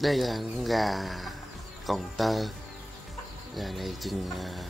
đây là con gà còn tơ. Gà này chừng à,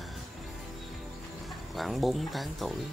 khoảng 4 tháng tuổi.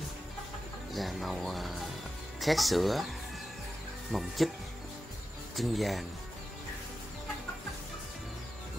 Gà màu à, khét sữa, mồng chích, chân vàng.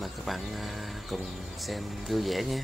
Mời các bạn à, cùng xem vui vẻ nhé.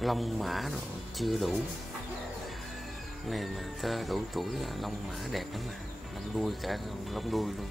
Lông mã rồi chưa đủ này mà ta đủ tuổi là lông mã đẹp lắm mà. Lông đuôi cả lông đuôi luôn.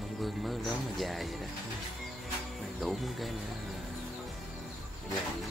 Lông đuôi mới lớn mà dài vậy đó. Này đủ cái nữa là dài lắm.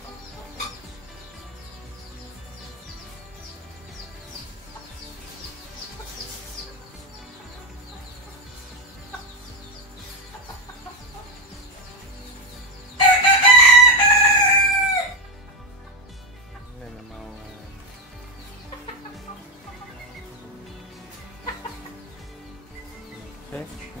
Thế ừ,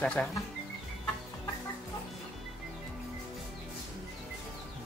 xa xám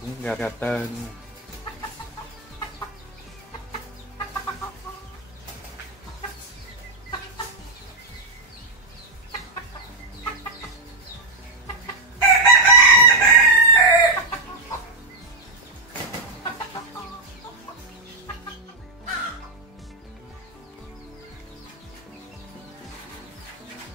cũng gà gà tên.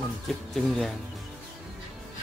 Mình chích chân vàng.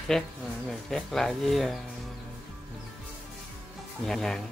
Khác à, người khác lại với à, uh, nhàn